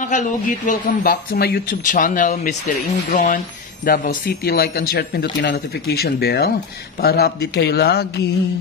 Mga kalugit, welcome back to my YouTube channel, Mr. Ingron, Davao City. Like and share at pindutin ang notification bell para update kayo lagi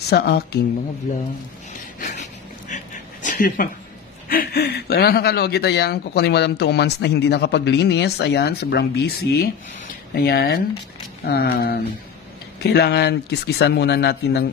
sa aking mga vlog. so, yun. so, mga kalugit, ayan, kukunin mo lang 2 months na hindi nakapaglinis. Ayan, sobrang busy. Ayan. Um, kailangan kiskisan muna natin ng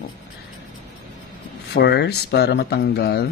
first para matanggal.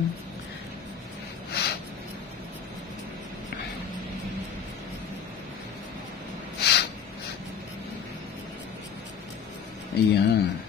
Ayan.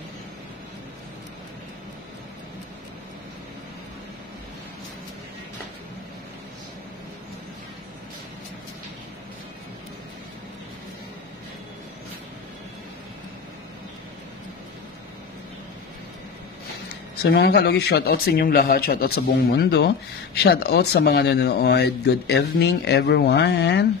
So mga kalugi, shout out sa inyong lahat, shout out sa buong mundo, shout out sa mga nanonood. Good evening everyone.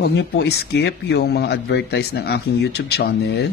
Huwag niyo po skip yung mga advertise ng aking YouTube channel.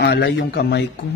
Maalay yung kamay ko.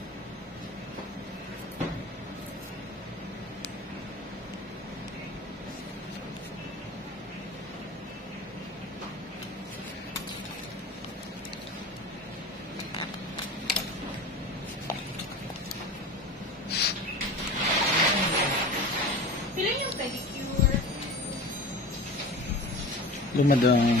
Lumadang.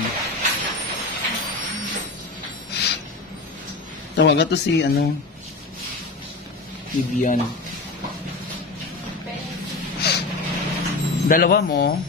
Tawagan to si ano Vivian. Dalawa mo?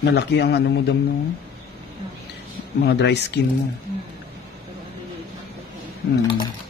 Malaki ang ano mo dam no? Mga dry skin mo. Hmm.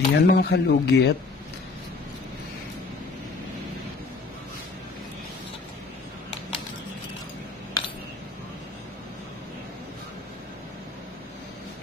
Ayan mga kalugit.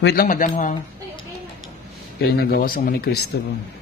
Wait lang madam ha. Ay, okay na. Kaya nagawa sa ni Cristobal.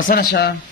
Asa na siya? Chukle,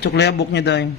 Chocolate buknya dahil.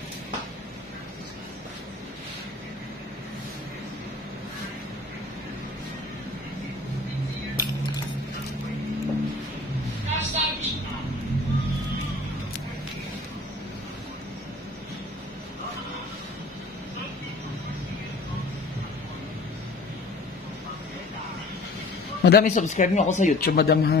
Madam, subscribe niyo ako sa YouTube, madam ha.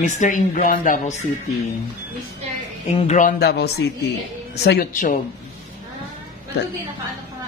Mr. Ingron, Davao City. Mr. Ingron, Davao City. Sa YouTube. Ah, Matuloy naka ano ka?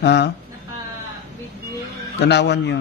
Ha? Naka video. Tanawan niyo.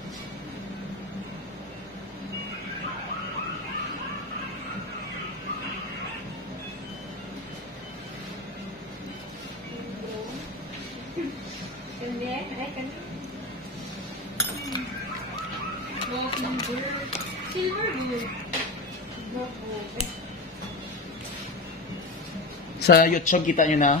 Sa YouTube, kita niyo na?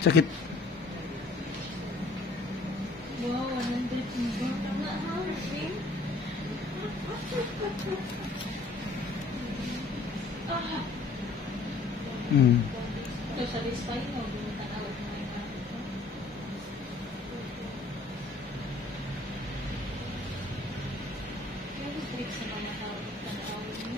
Sakit.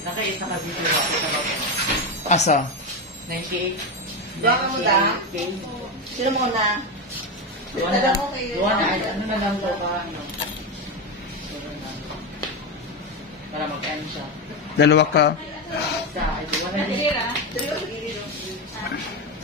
Naka-8 na video ako sa baba. Asa? 98. Baka mo ta? Sino mo na? Duwa na lang. Duwa na. Ano na lang po pa? Ano? Para mag-end siya. Dalawa ka? Sa, ito. Dalawa na. Dalawa na.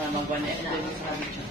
Dalawa na. Dalawa na.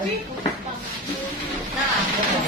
Na,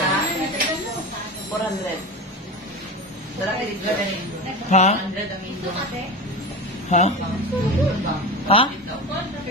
ha? 400. Dalaki dito. Ha? 100 ang indo. Ha? Ha?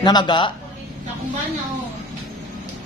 Namaga? Nakumba na, oh.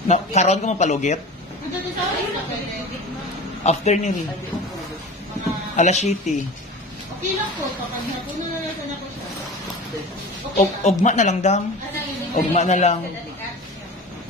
No, karon ko mapalugit? After ni Ri. Alas 7. okay lang po. Kapag napuno na lang sana ko siya. Ugma na lang dam. Ugma na lang.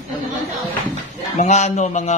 Mga ano, mga...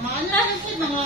Mga lang po, mga.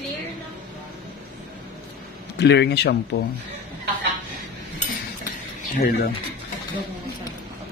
Clear lang. Clear nga shampoo. Hello.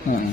Oo.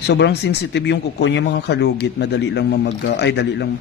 Sobrang sensitive yung kuko niya mga kalugit, madali lang mamaga, ay dali lang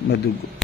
madugo.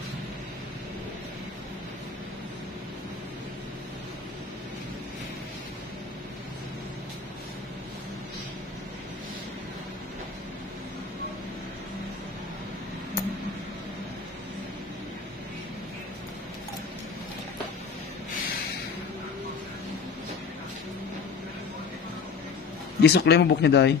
Di suklay mo buk ni Day.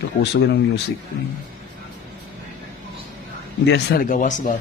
Kakusog ng music. Hindi sa gawas ba?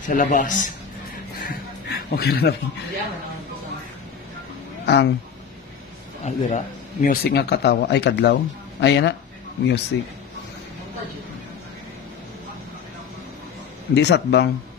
Sa labas. okay na naman. Ang ang dira, music nga katawa ay kadlaw. Ay na, music. Hindi satbang.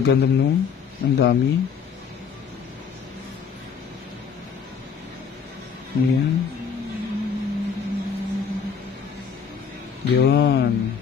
Dagan no? Ang dami. Ayan. Yun.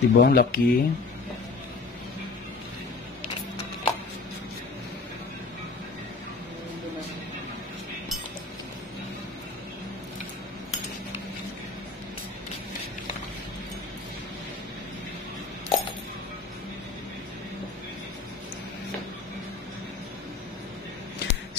Diba ang laki?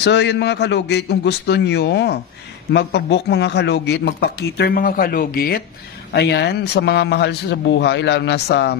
So, yun mga kalugit, kung gusto nyo, magpabook mga kalugit, magpa-cater mga kalugit, ayan, sa mga mahal sa buhay, lalo na sa,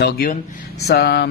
dog yun, sa,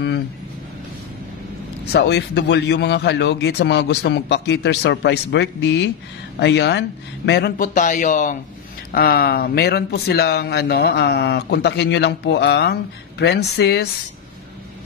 sa OFW mga kalugit, sa mga gusto magpa-cater surprise birthday, ayan, meron po tayong, ah, meron po silang, ano, ah, kontakin nyo lang po ang Princess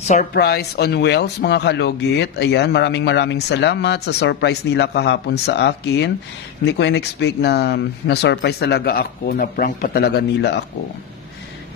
surprise on Wells mga kalugit. Ayan, maraming maraming salamat sa surprise nila kahapon sa akin. Hindi ko in-expect na na surprise talaga ako, na prank pa talaga nila ako.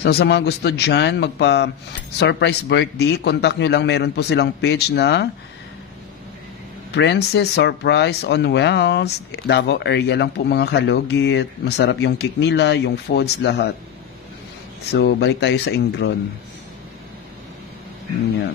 So sa mga gusto dyan, magpa surprise birthday, contact nyo lang, meron po silang page na Princess Surprise on Wells. Davao area lang po mga kalugit. Masarap yung cake nila, yung foods, lahat. So, balik tayo sa Ingron. Yeah.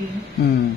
Game. Hmm.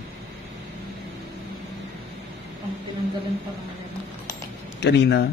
Ang tinanggalan pa ano. Kanina.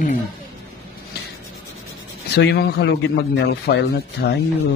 Mm. So, yung mga kalugit mag-nail file na tayo.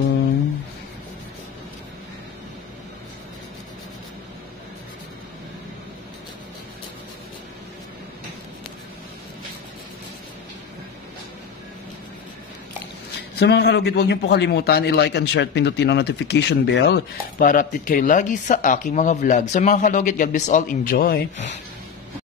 So mga kalugit, huwag niyo po kalimutan i-like and share at pindutin ang notification bell para update kayo lagi sa aking mga vlog. So mga kalugit, God bless all. Enjoy!